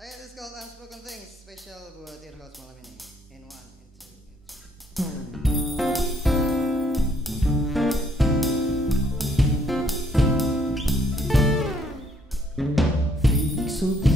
Okay, this is called Unspoken Things, Special buat Earhouse malam ini. In one, in two,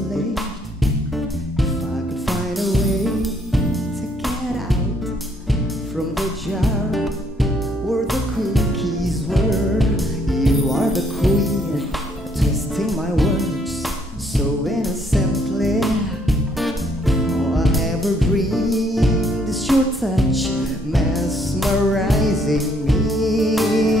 ever breathe is your touch mesmerizing me.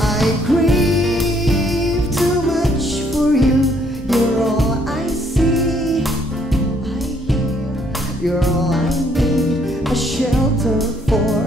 I crave too much for you. You're all I see. I hear. You're all I need. A shelter for.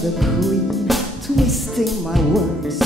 the queen, twisting my words,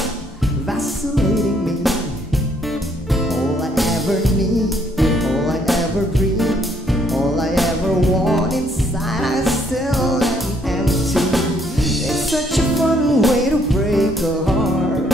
vacillating me. All I ever need, all I ever dream, all I ever want inside, I still am empty. It's such a fun way to break a heart.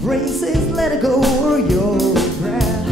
Braces, let it go, or you'll regret.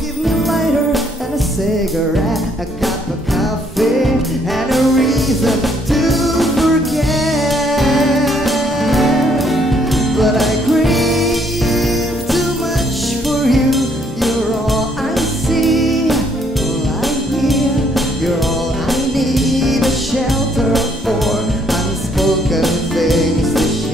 Give me a lighter and a cigarette.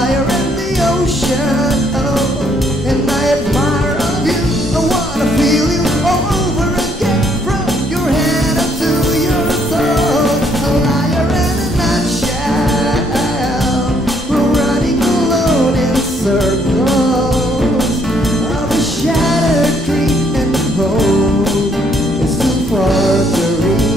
fire in the ocean.